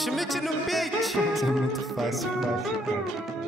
Schmidt no beat. Isso é muito fácil, baixo, cara.